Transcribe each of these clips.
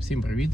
Всім привіт!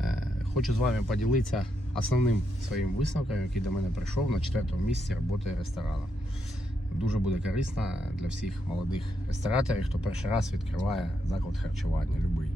Е, Хочу з вами поділитися основним своїм висновком, який до мене прийшов на четвертому місці роботи ресторану. Дуже буде корисно для всіх молодих рестораторів, хто перший раз відкриває заклад харчування, любий.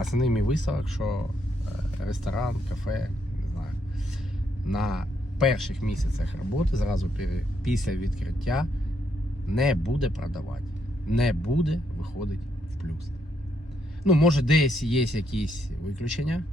Основний мій висновок, що е, ресторан, кафе, не знаю, на перших місяцях роботи, зразу після відкриття, не буде продавати, не буде виходити в плюс. Ну, може, десь є якісь виключення.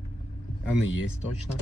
Вони є точно.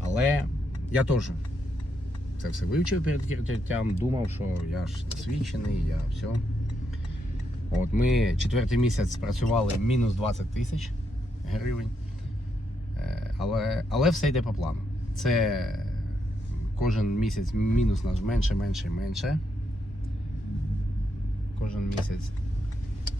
Але я теж це все вивчив перед відкриттям, думав, що я ж досвідчений, я все. От ми четвертий місяць працювали мінус 20 тисяч гривень. Е, Але, але все йде по плану. Це кожен місяць мінус наш менше, менше, менше. Кожен місяць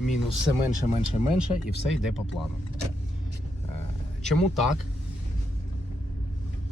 мінус все менше, менше, менше, і все йде по плану. Е, Чому так?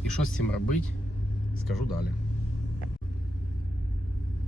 І що з цим робити, скажу далі.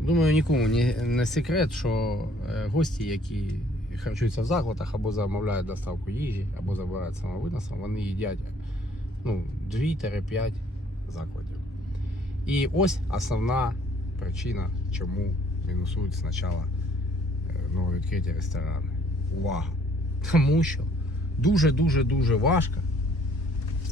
Думаю, нікому не, секрет, що е, гості, які харчуються в закладах або замовляють доставку їжі, або забирають самовиносом, вони їдять ну, 2-5 закладів. І ось основна причина, чому мінусують спочатку е, нововідкриті ресторани. Увага! Тому що дуже-дуже дуже важко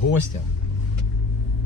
гостя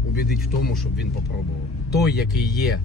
убідити в тому, щоб він попробував. Той, який є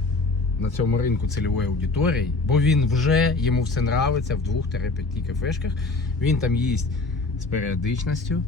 на цьому ринку цільової аудиторії, бо він вже йому все нравиться в 2-5 кафешках. Він там їсть з періодичністю.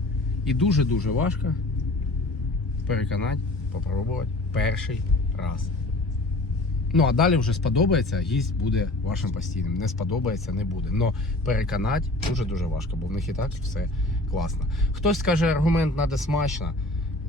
І дуже-дуже важко переконати, попробувати перший раз. Ну, а далі вже сподобається, гість буде вашим постійним. Не сподобається, не буде. Но переконати дуже-дуже важко, бо в них і так все класно. Хтось скаже, аргумент треба смачно.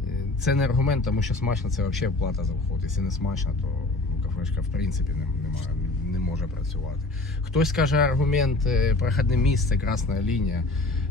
Е, Це не аргумент, тому що смачно це взагалі плата за вход. Якщо не смачно, то ну, кафешка в принципі не, немає, не може працювати. Хтось скаже аргумент, е, проходне місце, красна лінія.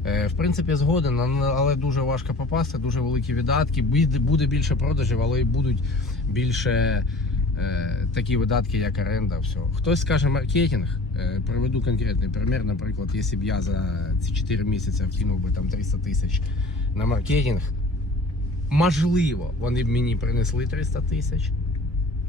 Е, В принципі, згоден, але- дуже важко попасти, дуже великі видатки. Буде- більше продажів, але і будуть більше такі видатки, як оренда. Все. Хтось скаже маркетинг. Е, Приведу конкретний примір. Наприклад, якщо б я за ці 4 місяці вкинув би там 300 тисяч на маркетинг, можливо, вони б мені принесли 300 тисяч,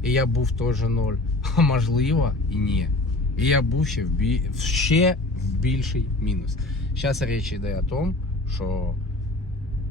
і я був теж ноль. А можливо, і ні. І я був ще в, бі... ще в більший мінус. Зараз річ йде о тому, що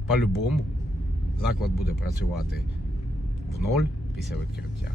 по-любому заклад буде працювати в ноль після відкриття.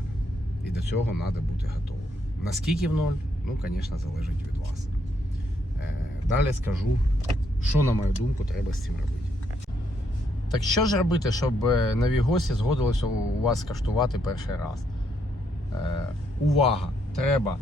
І до цього треба бути готовим. Наскільки в ноль? Ну, звісно, залежить від вас. Е, Далі скажу, що, на мою думку, треба з цим робити. Так що ж робити, щоб е, нові гості згодилися у вас скаштувати перший раз? Е, увага! Треба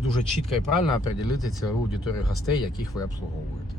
дуже чітко і правильно определити цілову аудиторію гостей, яких ви обслуговуєте.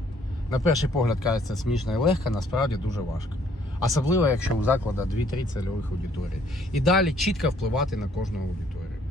На перший погляд кажеться смішно і легко, насправді дуже важко. Особливо, якщо у закладу 2-3 цільових аудиторій. І далі чітко впливати на кожну аудиторію.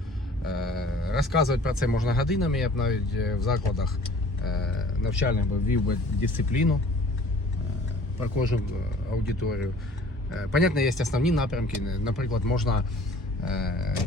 Е, розказувати про це можна годинами, я б навіть е, в закладах е, навчальних ввів би дисципліну про кожну аудиторію. Понятно, є основні напрямки. Наприклад, можна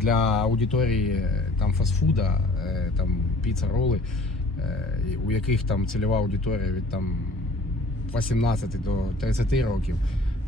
для аудиторії там фастфуда, там піца, роли, у яких там цільова аудиторія від там 18 до 30 років.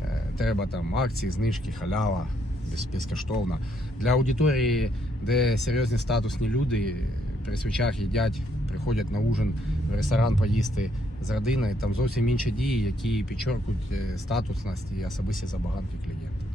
Е, Треба там акції, знижки, халява без- безкоштовно. Для аудиторії, де серйозні статусні люди при свічах їдять, приходять на ужин в ресторан поїсти з родиною, там зовсім інші дії, які підчеркують е, статусність і особисті забаганки клієнта.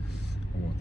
От.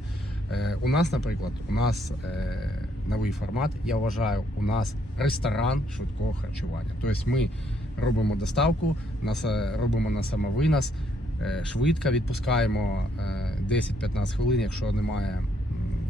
Е, У нас, наприклад, у нас е, новий формат, я вважаю, у нас ресторан швидкого харчування. Тобто ми робимо доставку, робимо на самовинос, е, швидко відпускаємо е, 10-15 хвилин, якщо немає.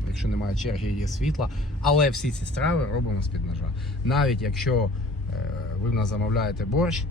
Якщо немає черги, є світла, але всі ці страви робимо з-під ножа. Навіть якщо е, ви в нас замовляєте борщ, е,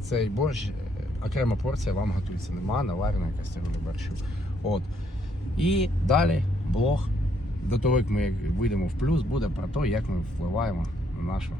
цей борщ, е, окрема порція вам готується. Нема навареної кастрюлі борщу. От. І далі блог. До того, як ми вийдемо в плюс, буде про те, як ми впливаємо на нашу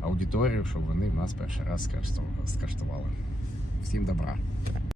аудиторію, щоб вони в нас перший раз скаштували. Всім добра.